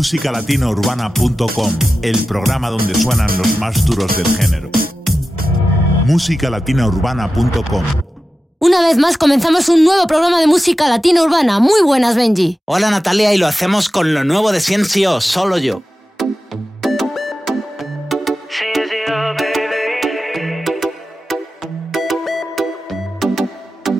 musicalatinaurbana.com, el programa donde suenan los más duros del género. musicalatinaurbana.com Una vez más comenzamos un nuevo programa de música latina urbana. Muy buenas, Benji. Hola Natalia y lo hacemos con lo nuevo de Ciencio, solo yo.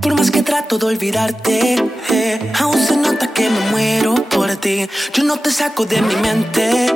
Por más que trato de olvidarte, eh, aún se que me muero por ti. Yo no te saco de mi mente.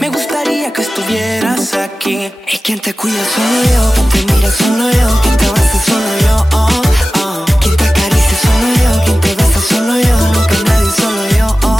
me gustaría que estuvieras aquí. Y quien te cuida solo yo, quien te mira solo yo, quien te abraza solo yo. Oh, oh. Quien te acaricia solo yo, quien te besa solo yo, nunca nadie solo yo. Oh,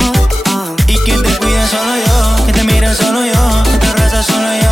oh. Y quien te cuida solo yo, que te mira solo yo, que te abraza solo yo,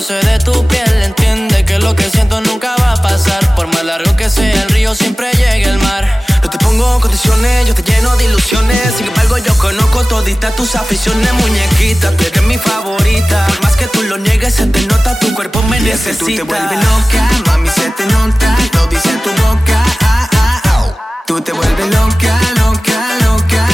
roce de tu piel. Entiende que lo que siento nunca va a pasar. Por más largo que sea el río, siempre llega el mar. No te pongo condiciones, yo te lleno de ilusiones. Sin embargo, yo conozco toditas tus aficiones, muñequita. Tú eres mi favorita. Por más que tú lo niegues, se te nota, tu cuerpo me Y es que necesita. tú te vuelves loca, mami, se te nota, lo dice tu boca, ah, ah, ah. Tú te vuelves loca, loca, loca,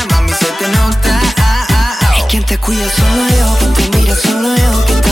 mami, se te nota, ah, ah, ah. Y quien te cuida solo yo, quien te mira solo yo, quien te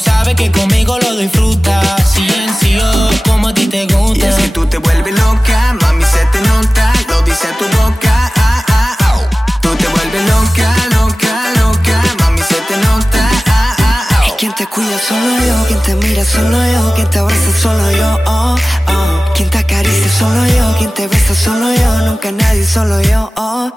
sabes que conmigo lo disfrutas. Silencio, como a ti te gusta. Y es que tú te vuelves loca, mami, se te nota. Lo dice tu boca, ah, ah, ah. Tú te vuelves loca, loca, loca, mami, se te nota, ah, ah, ah. Y quien te cuida solo yo, quien te mira solo yo, quien te abraza solo yo, oh, oh. Quien te acaricia solo yo, quien te besa solo yo, nunca nadie solo yo, oh,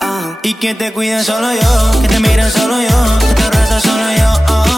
oh. Y que te cuida solo yo, que te mira solo yo, que te abraza solo yo, oh.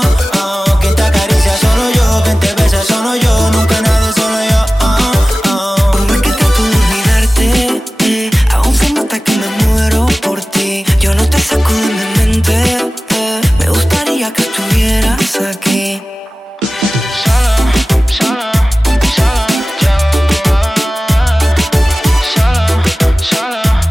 Solo yo,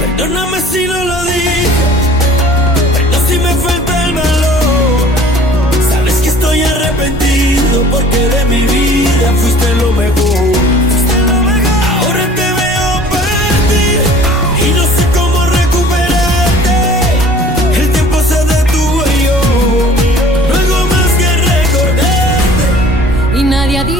Perdóname si no lo dije,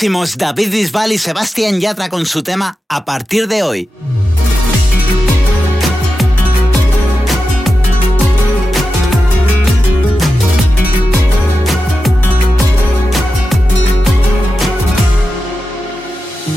buenísimos David Bisbal y Sebastián Yatra con su tema A partir de hoy.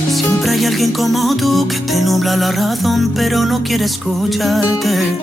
Siempre hay alguien como tú que te nubla la razón pero no quiere escucharte.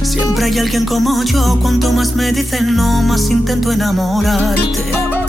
Siempre hay alguien como yo, cuanto más me dicen no, más intento enamorarte.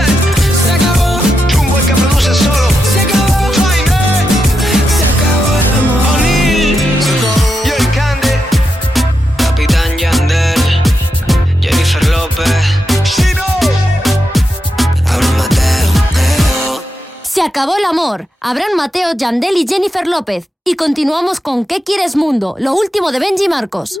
Lo último de Benji Marcos.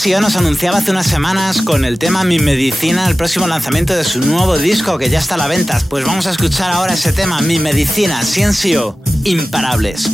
Nos anunciaba hace unas semanas con el tema Mi Medicina el próximo lanzamiento de su nuevo disco que ya está a la venta. Pues vamos a escuchar ahora ese tema, Mi Medicina, Ciencio, Imparables.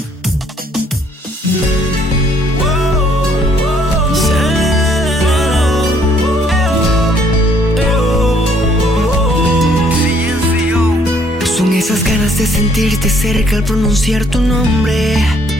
Son esas ganas de sentirte cerca al pronunciar tu nombre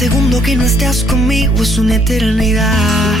segundo que no estás conmigo es una eternidad.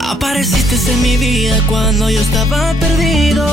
Apareciste en mi vida cuando yo estaba perdido.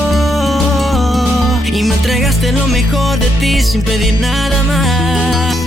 Y me entregaste lo mejor de ti sin pedir nada más.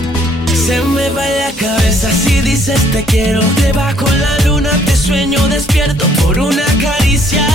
Se me va la cabeza si dices te quiero. Debajo la luna te sueño despierto por una caricia.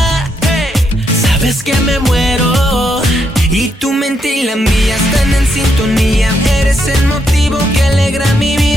Sabes que me muero. Y tu mente y la mía están en sintonía. Eres el motivo que alegra mi vida.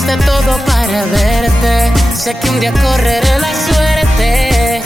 Aposté todo para verte. Sé que un día correré la suerte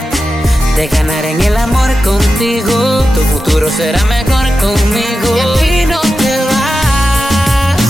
de ganar en el amor contigo. Tu futuro será mejor conmigo. Y aquí no te vas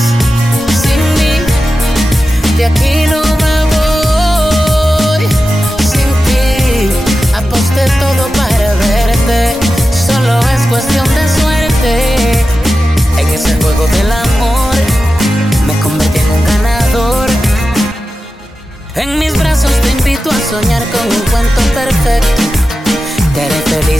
sin mí. De aquí no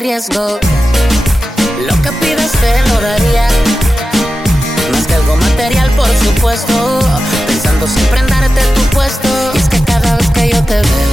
Lo que pidas te lo daría. Más que algo material, por supuesto. Pensando siempre en darte tu puesto. Es que cada vez que yo te veo,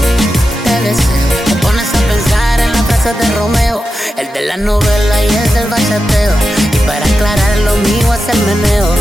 te deseo. Te pones a pensar en la frase de Romeo, el de la novela y el del bachateo. Y para aclarar, lo mío es el meneo.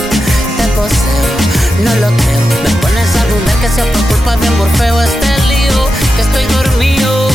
Te poseo, no lo creo. Me pones a dudar que sea por culpa de Morfeo este lío. Que estoy dormido,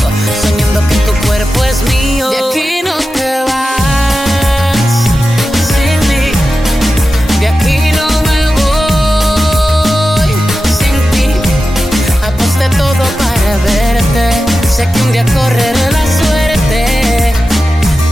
Día correré la suerte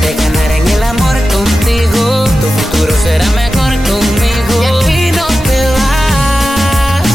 de ganar en el amor contigo. Tu futuro será mejor conmigo. De aquí no te vas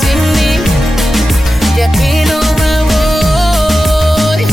sin mí. De aquí no me voy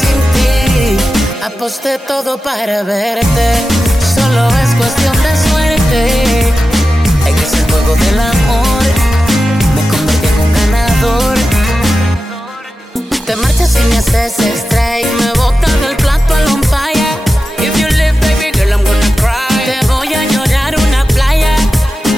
sin ti. Aposté todo para verte. Solo es cuestión de suerte. En ese juego del amor Te marchas y me haces strike. Me botas del plato al on fire. If you live, baby girl, I'm gonna cry. Te voy a llorar una playa.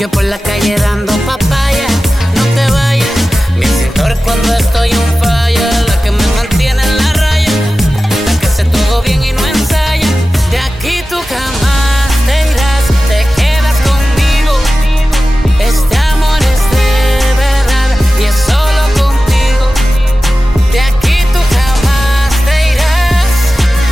Yo por la calle dando papaya. No te vayas. Mi cintor cuando estoy on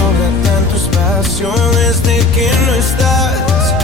Sobra tanto espacio desde que no estás.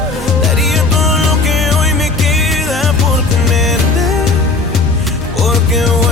Daría todo lo que hoy me queda por tenerte, porque vuelvas.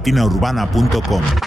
latinaurbanas.com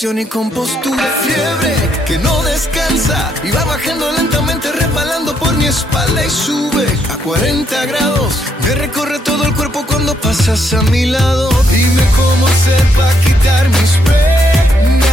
pasión y compostura. Fiebre que no descansa y va bajando lentamente, resbalando por mi espalda y sube a 40 grados. Me recorre todo el cuerpo cuando pasas a mi lado. Dime cómo hacer para quitar mis penas.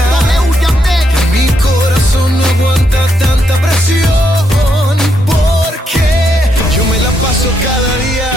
Que mi corazón no aguanta tanta presión. Porque yo me la paso cada día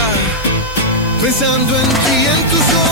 pensando en ti, en tus ojos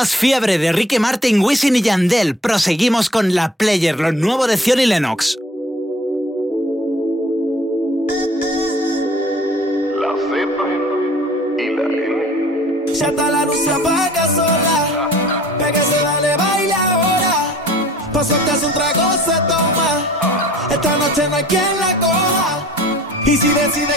Fiebre de Ricky Martin, Wisin y Yandel. Proseguimos con La Player, lo nuevo de Zion y Lennox.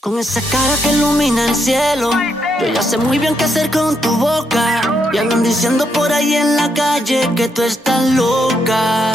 Con esa cara que ilumina el cielo, yo ya sé muy bien qué hacer con tu boca. Y andan diciendo por ahí en la calle que tú estás loca.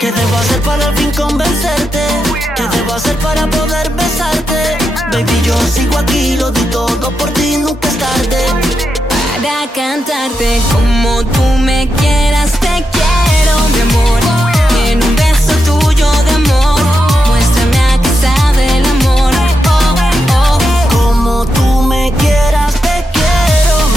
¿Qué debo hacer para al fin convencerte? ¿Qué debo hacer para poder besarte? Baby, yo sigo aquí, lo di todo por ti, nunca es tarde. Para cantarte como tú me quieras, te quiero, mi amor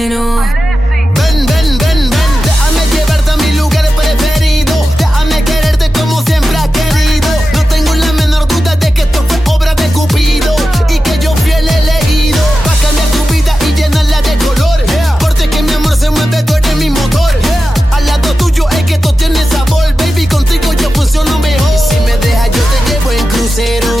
dinero.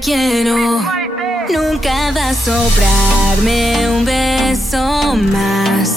Quiero. Nunca va a sobrarme un beso más.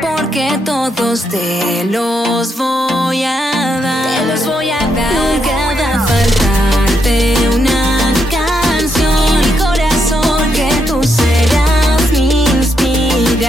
Porque todos te los voy a dar. Te los voy a dar. Nunca va a faltarte una canción. En mi corazón, que tú serás mi inspiración.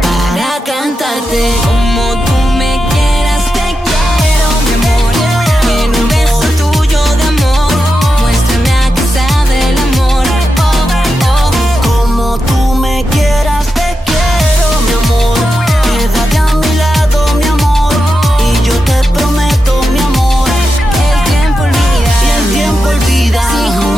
Para cantarte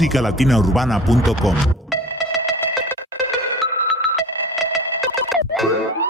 musicalatinaurbana.com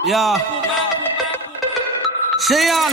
Ya. Sean.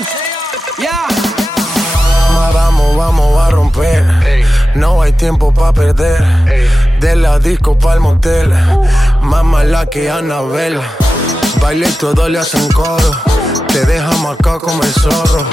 Ya. Vamos, vamos a romper. No hay tiempo para perder. De la disco pa'l motel. Más mala que Anabel. Baile y todo le hacen coro. Te deja marcado como el zorro.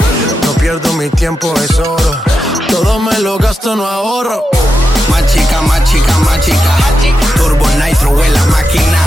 No pierdo mi tiempo, es oro. Todo me lo gasto, no ahorro. Más chica, más chica, más chica. Turbo Nitro en la máquina.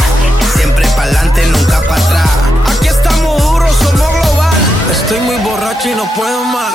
Siempre pa'lante, nunca para atrás. Aquí estamos duros, somos global. Estoy muy borracho y no puedo más.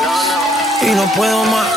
Y no puedo más.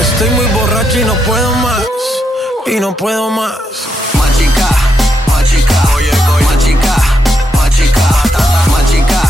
Estoy muy borracho y no puedo más. Y no puedo más. Más chica, más chica. Oye, Más chica, más chica. Más chica, más chica.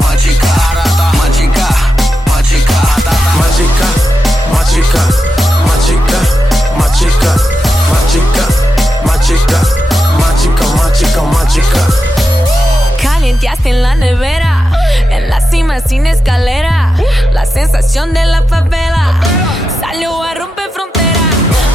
Más chica, más chica. Más chica, más chica, más chica, más chica, más chica, más chica. Calienteaste en la nevera, en la cima sin escalera. La sensación de la favela salió a romper fronteras.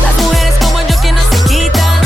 Las mujeres como yo que no se quitan,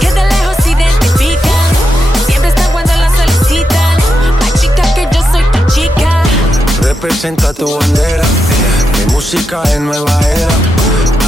que de lejos se identifican. Siempre están cuando las solicitan. Más chica que yo soy tu chica. Representa tu bandera. Mi música es nueva era.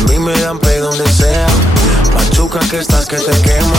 A mí me dan pe donde sea. Machuca que estás que te quema.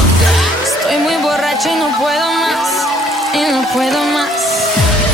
Estoy muy borracho y no puedo más. Y no puedo más.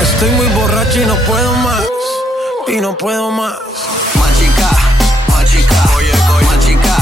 Estoy muy borracho y no puedo más. Y no puedo más. Más chica, más chica. Oye, Más chica,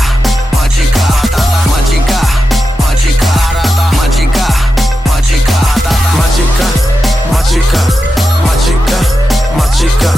más chica. Más chica, más chica.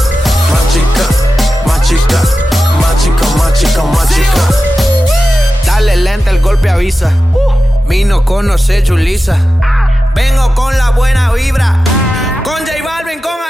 Más chica, más chica más chica, más chica, más chica. Dale lenta, el golpe avisa. Uh. Vino, conoce, chuliza. Ah. Vengo con la buena vibra. Con J Balvin, con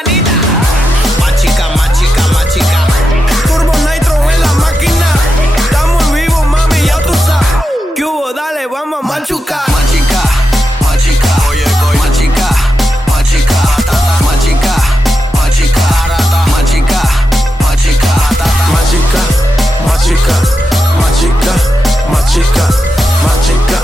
Magica,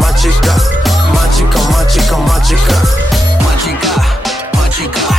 magica, magica, magica, magica, magica, magica.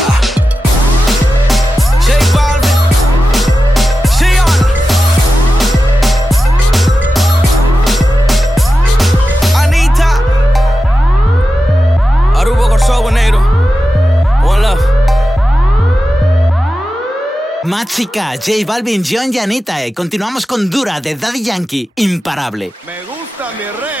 Matsica, J Balvin, John y Anita. Eh. Continuamos con Dura de Daddy Yankee, imparable. Me gusta mi rey.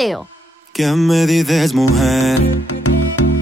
Mateo. Que me dices, mujer,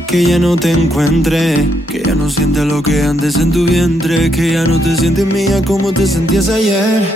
que ya no te encuentre, que ya no sientes lo que antes en tu vientre, que ya no te sientes mía como te sentías ayer.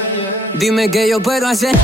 Dime qué yo puedo hacer.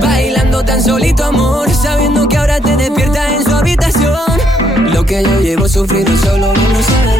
Bailando tan solito, amor, sabiendo que ahora te despiertas en su habitación. Lo que yo llevo sufrido solo no sabe.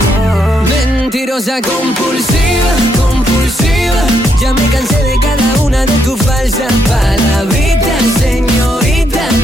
Mentirosa compulsiva, compulsiva. Ya me cansé de cada una de tus falsas palabritas, señor.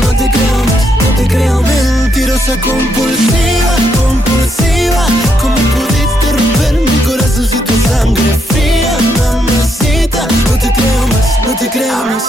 No te creo más, no te creo más. Mentirosa compulsiva, compulsiva. ¿Cómo pudiste romper mi corazón si tu sangre fría, mamacita? No te creo más, no te creo más.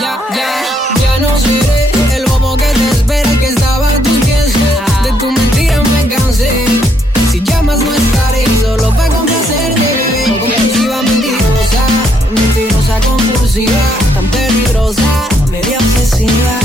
Ya, ya, ya no seré el bobo que te espera que estaba en tus pies. De tu mentira me cansé. Si llamas no estaré solo para complacerte, bebé. Compulsiva, mentirosa, mentirosa compulsiva, tan peligrosa, media obsesiva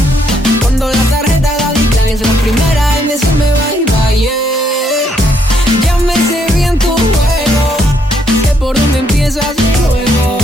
la primera y me se me va y va, yeah. Ya me sé bien tu juego, sé por dónde empiezas luego.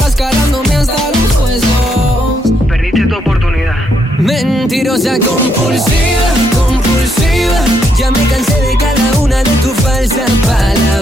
Vas calándome hasta los huesos. Perdiste tu oportunidad. Mentirosa compulsiva, compulsiva. Ya me cansé de cada una de tus falsas palabras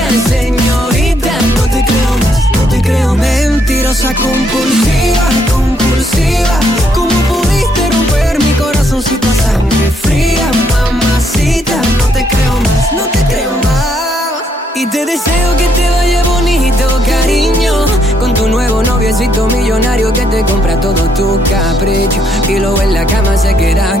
compra todo tu capricho y luego en la cama se quedan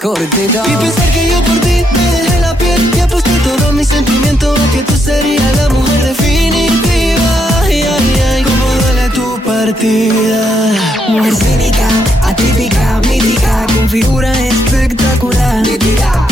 cortitos. Y pensar que yo por ti me dejé la piel y aposté todo mi sentimiento a que tú serías la mujer definitiva. Ay, ay, ay, cómo duele tu partida. Mujer cínica, atípica, mítica, con figura espectacular.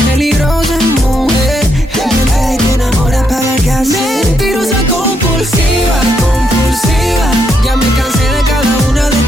Peligrosa mujer, que te enamora para casar. Mentirosa compulsiva, compulsiva. Ya me cansé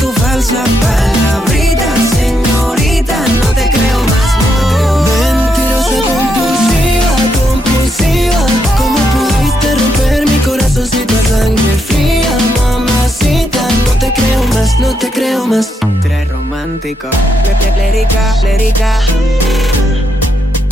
de de tus falsas palabritas, señorita, no te creo más. no. Mentirosa compulsiva, compulsiva. ¿Cómo pudiste romper mi corazoncito a sangre fría, mamacita? No te creo más, no te creo más. Tres romántico, le- le- lérica, lérica.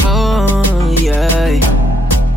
Oh, yeah.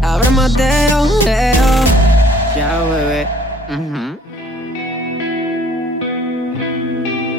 Abra Mateo, Leo. Chao, bebé.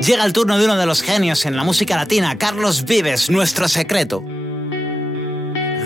Llega el turno de uno de los genios en la música latina, Carlos Vives, nuestro secreto.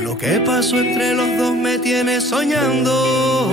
Lo que pasó entre los dos me tiene soñando,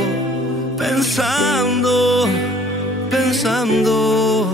pensando, pensando.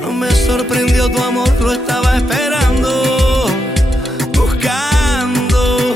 No me sorprendió tu amor, lo estaba esperando, buscando,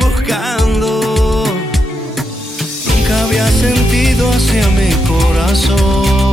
buscando. Nunca había sentido hacia mi corazón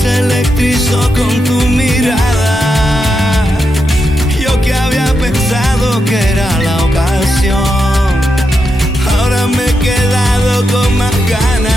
se electrizó con tu mirada. Yo que había pensado que era la ocasión, ahora me he quedado con más ganas.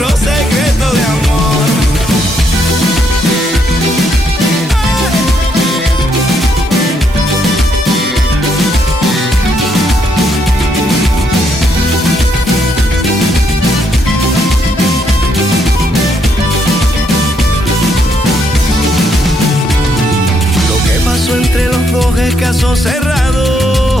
Cerrado,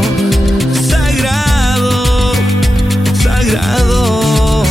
sagrado, sagrado.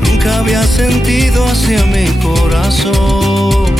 Nunca había sentido hacia mi corazón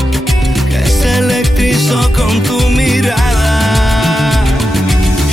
que se electrizó con tu mirada.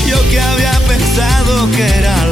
Yo que había pensado que era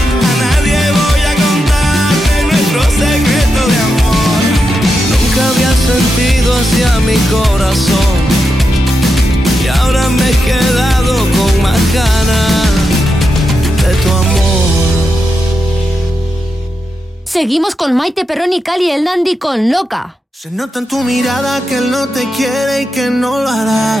Cali y el Dandy con Loca. Se nota en tu mirada que él no te quiere y que no lo hará.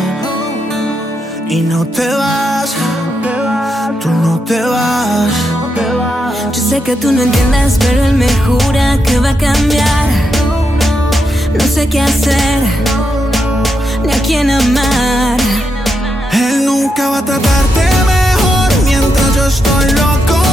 Y no te vas, tú no te vas. Yo sé que tú no entiendes, pero él me jura que va a cambiar. No sé qué hacer, ni a quién amar. Él nunca va a tratarte mejor mientras yo estoy loco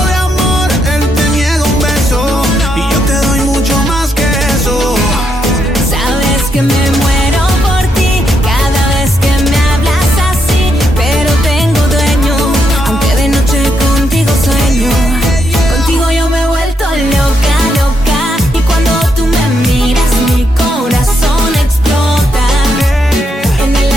que me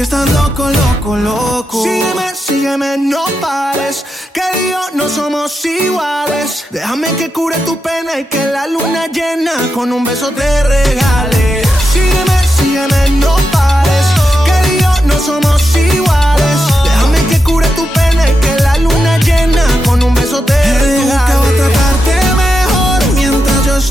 que estás loco, loco, loco. Sígueme, sígueme, no pares. Que yo no somos iguales. Déjame que cure tu pena y que la luna llena con un beso te regale. Sígueme, sígueme, no pares. Que yo no somos iguales. Déjame que cure tu pena y que la luna llena con un beso te regale.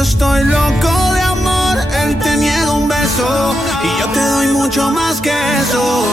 Estoy loco de amor. Él te niega un beso y yo te doy mucho más que eso.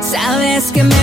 Sabes que me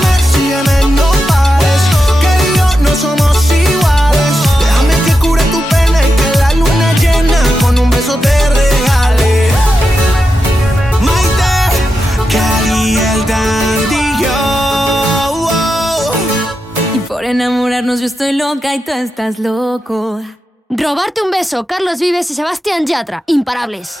Carlos Vives y Sebastián Yatra, imparables.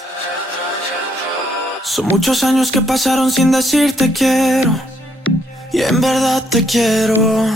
Son muchos años que pasaron sin decirte quiero. Y en verdad te quiero.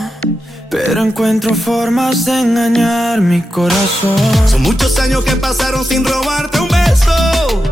Pero encuentro formas de engañar mi corazón. Son muchos años que pasaron sin robarte un beso.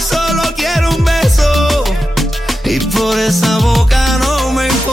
Solo quiero un beso. Y por esa boca no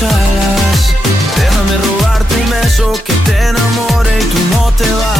Déjame robarte un beso que te enamore y tú no te vayas.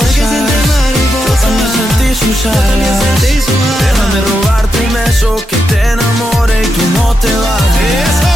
mariposas. Sé que sientes mariposas. Yo también sentí sus Yo también alas. sentí sus alas. Déjame robarte un beso que te enamore y tú no te vayas. Eso,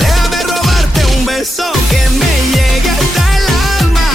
déjame robarte un beso que me llegue hasta el alma.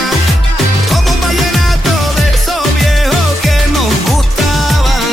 Como un vallenato de esos viejos que nos gustaban.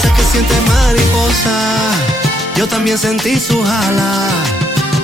Sé que sientes mariposa, yo también sentí su alas.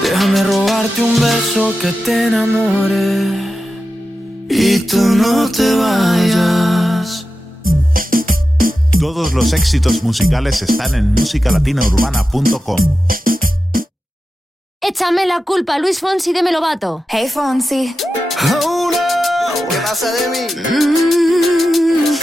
Déjame robarte un beso que te enamore tú no te vayas. Todos los éxitos musicales están en musicalatinaurbana.com. Échame la culpa, Luis Fonsi de Melovato. Hey Fonsi. Oh no, ¿qué pasa de mí? Mm.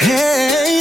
Hey,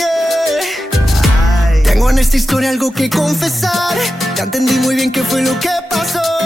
yeah. Tengo en esta historia algo que confesar. Ya entendí muy bien qué fue lo que pasó.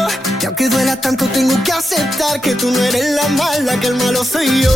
Y aunque duela tanto, tengo que aceptar que tú no eres la mala, que el malo soy yo.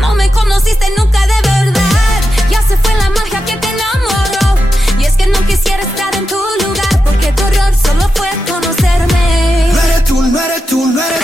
No me conociste nunca de verdad. Ya se fue la magia que te enamoró. Y es que no quisiera estar en tu lugar. Porque tu error solo fue conocerme. No eres tú, no eres tú, no eres tú,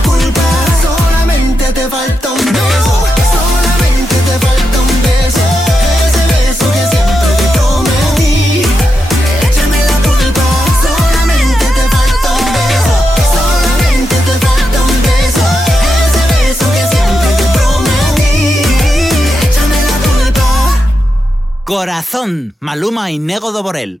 Maluma y Nego do Borel.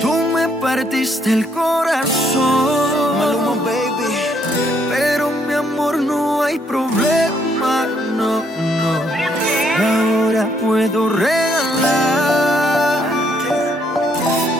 Tú me partiste el corazón. Maluma, baby. Pero mi amor, no hay problema. No, no. Ahora puedo regalar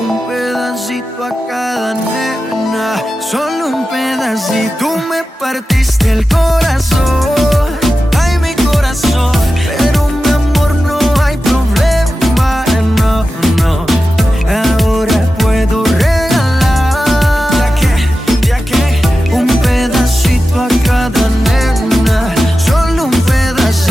un pedacito a cada nena. Solo un pedacito. Tú me partiste el corazón.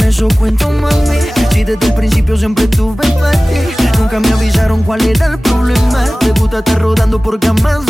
Con eso, cuento mami. Si desde el principio siempre tuve ti. Nunca me avisaron cuál era el problema. Te gusta estar rodando por camas.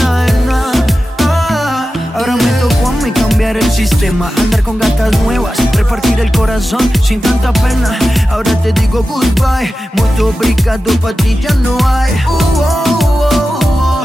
Ah, Ahora me tocó a mí cambiar el sistema, andar con gatas nuevas, repartir el corazón sin tanta pena. Ahora te digo goodbye, mucho obrigado, pa' ti ya no hay. Uh, oh, oh,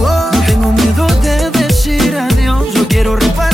oh. No tengo miedo de decir adiós, yo quiero repartirme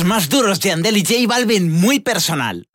De más duros, Yandel y J Balvin, muy personal.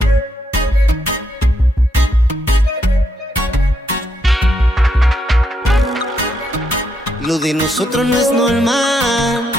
Lo de nosotros no es normal.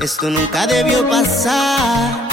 Esto nunca debió pasar.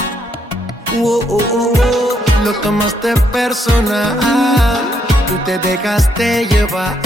Oh, oh, oh, oh. Lo tomaste personal, tú te dejaste llevar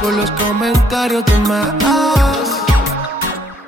por los comentarios de más.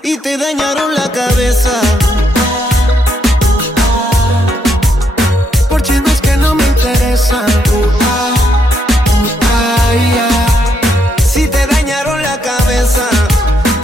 Y te dañaron la cabeza. Por chismes que no me interesan. Si te dañaron la cabeza,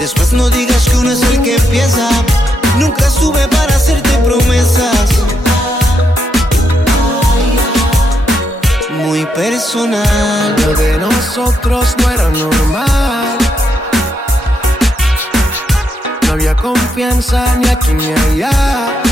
después no digas que uno es el que empieza. Nunca estuve para hacerte promesas. Muy personal. Lo de nosotros no era normal. Había confianza ni aquí ni allá.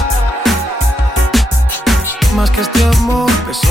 Más que este amor,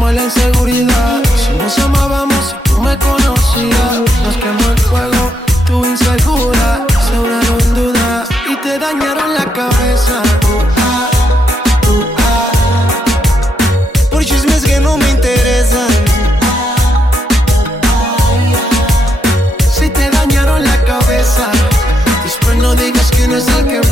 mal la inseguridad. Si nos amábamos, si tú me conocías, nos quemó el fuego, tu insegura, sembraron dudas y te dañaron la cabeza.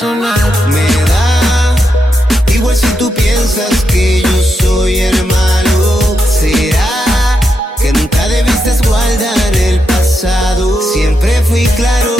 Me da igual si tú piensas que yo soy el malo. ¿Será que nunca debiste guardar el pasado? Siempre fui claro,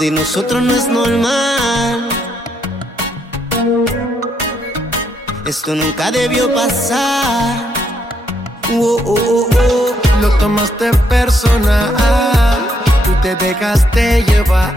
de nosotros no es normal. Esto nunca debió pasar. Oh, oh, oh, oh. Lo tomaste personal, tú te dejaste llevar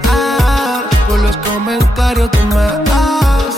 por los comentarios de más.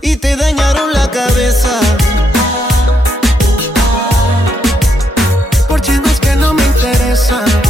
Y te dañaron la cabeza. Por chismes que no me interesan.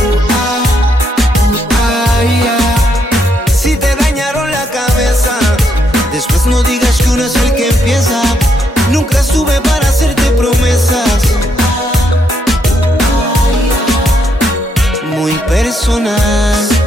Personal.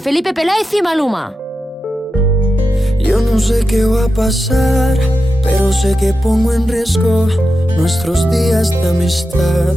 Felipe Peláez y Maluma. Yo no sé qué va a pasar, pero sé que pongo en riesgo nuestros días de amistad.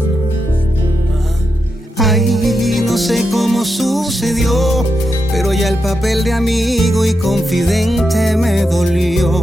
Ay, no sé cómo sucedió, pero ya el papel de amigo y confidente me dolió.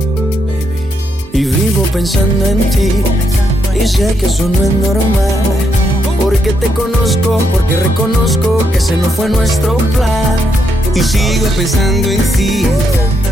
Y vivo pensando en ti, y sé que eso no es normal. Porque te conozco, porque reconozco que ese no fue nuestro plan. Y sigo pensando en ti,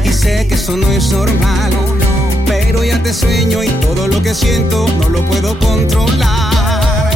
y sé que eso no es normal. Pero ya te sueño y todo lo que siento no lo puedo controlar.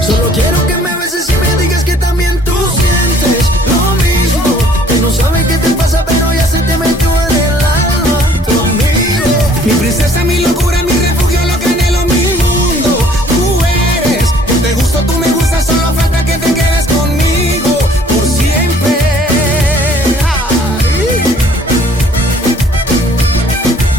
Solo quiero que me beses y me digas que también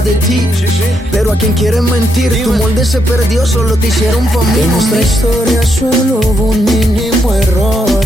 sabía de ti. Pero a quien quieres mentir, tu molde se perdió, solo te hicieron mí. En nuestra historia solo hubo un mínimo error.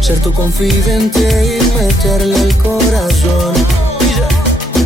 Ser tu confidente y meterle el corazón.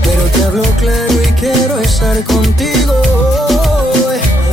Pero te hablo claro y quiero estar contigo.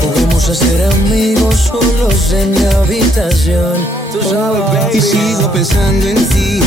Podemos ser amigos solos en mi habitación. Tú sabes, baby. Y sigo pensando en ti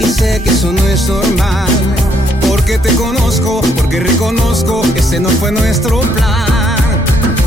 y sé que eso no es normal. Porque te conozco, porque reconozco, ese no fue nuestro plan.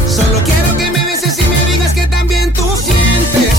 Solo quiero que me beses y me digas que también tú sientes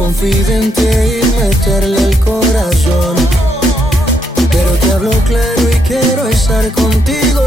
confidente y meterle el corazón. Pero te hablo claro y quiero estar contigo.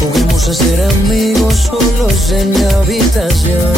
Juguemos a ser amigos solos en mi habitación.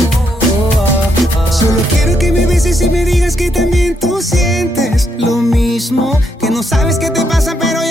Oh, ah, ah. Solo quiero que me beses y me digas que también tú sientes lo mismo. Que no sabes qué te pasa, pero ya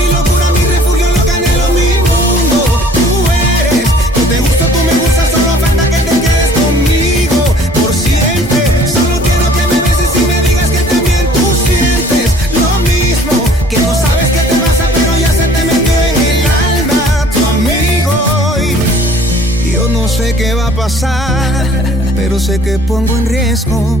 que pongo en riesgo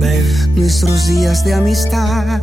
nuestros días de amistad.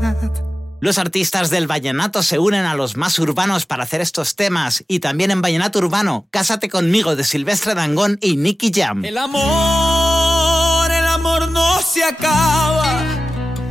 Los artistas del vallenato se unen a los más urbanos para hacer estos temas y también en Vallenato Urbano, Cásate conmigo de Silvestre Dangón y Nicky Jam. El amor, el amor no se acaba.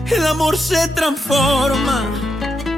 El amor se transforma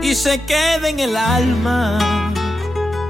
y se queda en el alma.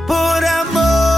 Por amor,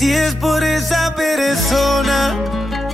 Si es por esa persona,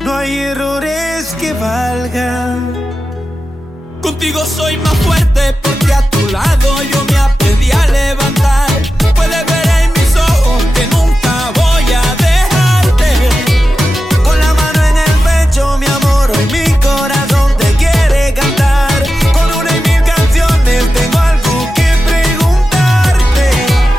no hay errores que valgan. Contigo soy más fuerte porque a tu lado yo me aprendí a levantar. Puedes ver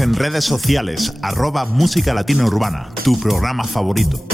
En redes sociales, arroba Música Latina Urbana, tu programa favorito.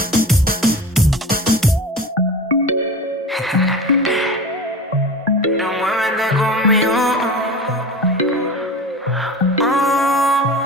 Oh.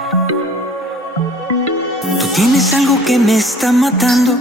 Tú Tienes algo que me está matando,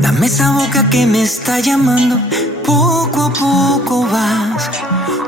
dame esa boca que me está llamando. Poco a poco vas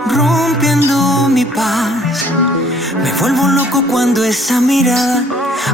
rompiendo mi paz vuelvo loco cuando esa mirada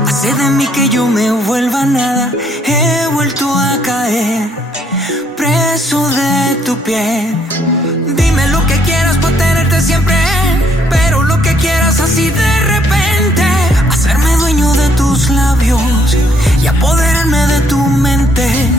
hace de mí que yo me vuelva nada. He vuelto a caer, preso de tu piel. Dime lo que quieras para tenerte siempre, pero lo que quieras así de repente. Hacerme dueño de tus labios y apoderarme de tu mente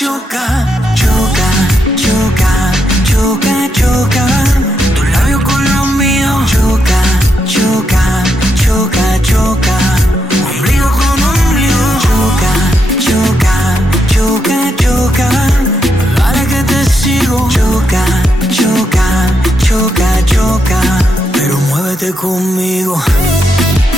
machucar.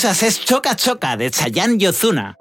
escuchas es Choca Choca de Chayanne Yozuna.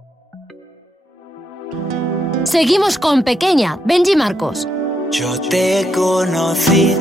Seguimos con Pequeña, Benji Marcos. Yo te conocí,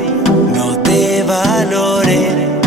no te valoré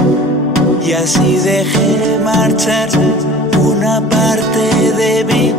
y así dejé marchar una parte de mí.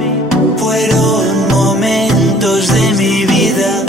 Fueron momentos de mi vida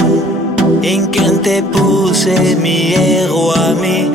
en que antepuse mi ego a mí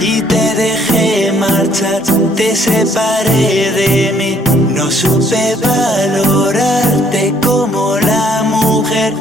y te dejé marchar te separé de mí, no supe valorarte como la mujer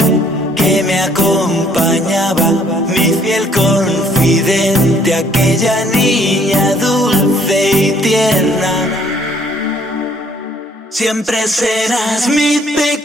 que me acompañaba, mi fiel confidente, aquella niña dulce y tierna. Siempre serás mi pecado.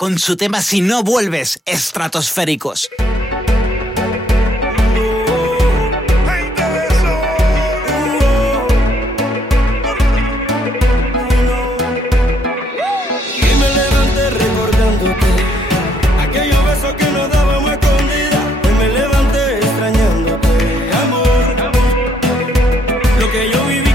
con su tema Si no vuelves, estratosféricos.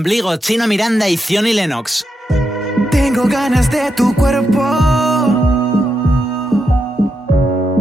Ombligo, Chino Miranda y Zion y Lennox. Tengo ganas de tu cuerpo,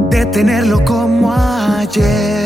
de tenerlo como ayer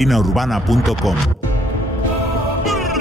retinaurbana.com.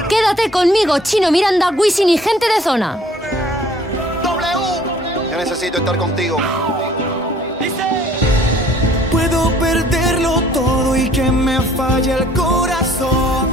Quédate conmigo, Chino Miranda, Wisin y gente de zona. W. Yo necesito estar contigo. Puedo perderlo todo y que me falle el corazón,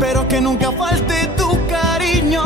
pero que nunca falte tu cariño.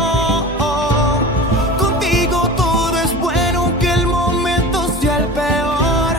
Contigo todo es bueno, que el momento sea el peor,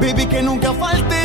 baby, que nunca falte.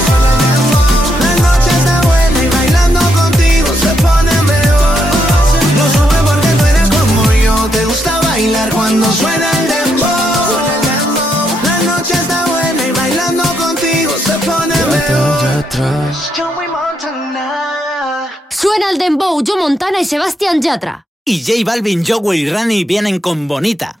Balvin, Joey y Rani vienen con Bonita.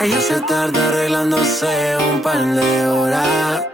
Ella se tarda arreglándose un par de horas.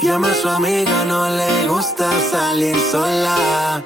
Llama a su amiga, no le gusta salir sola.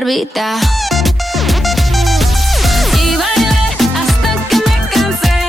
Y baile hasta que me cansé.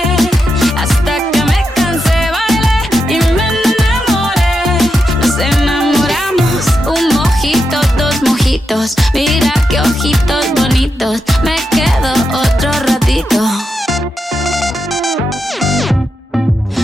Hasta que me cansé. Baile y me enamoré. Nos enamoramos. Un mojito, dos mojitos. Mira que ojitos bonitos. Me quedo otro ratito.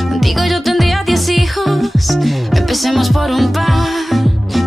Contigo yo tendría diez hijos. Empecemos por un par.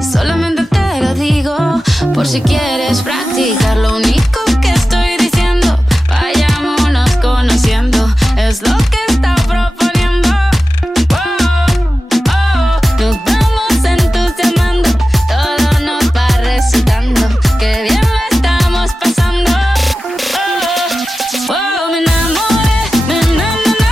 Solamente te lo digo. Por si quieres.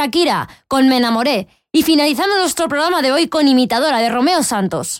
Shakira con Me enamoré. Y finalizamos nuestro programa de hoy con Imitadora de Romeo Santos.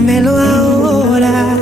Demuéstramelo ahora.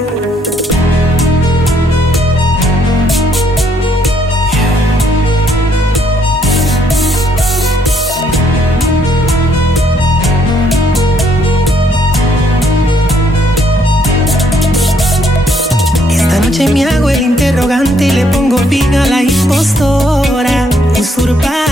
Esta noche me hago el interrogante y le pongo fin a la impostora, usurpadora.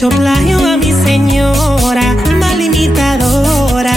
Sospecho plagio a mi señora, mal imitadora.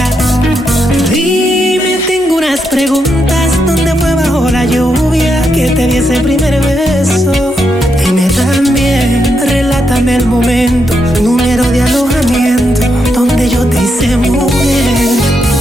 Dime, tengo unas preguntas, ¿dónde fue bajo la lluvia que te di ese primer beso? Dime también, relátame el momento, número de alojamiento, donde yo te hice mujer.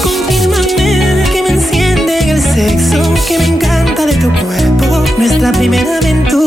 Confírmame que me enciende en el sexo, que me encanta de tu cuerpo, nuestra primera aventura.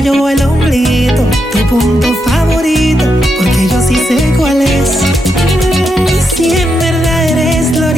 Cuello o el ombliguito, tu punto favorito, porque yo sí sé cuál es. Si en verdad eres lo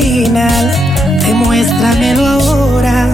demuéstramelo ahora.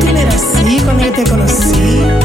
Tú no eras así cuando yo te conocí.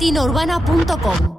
Suenan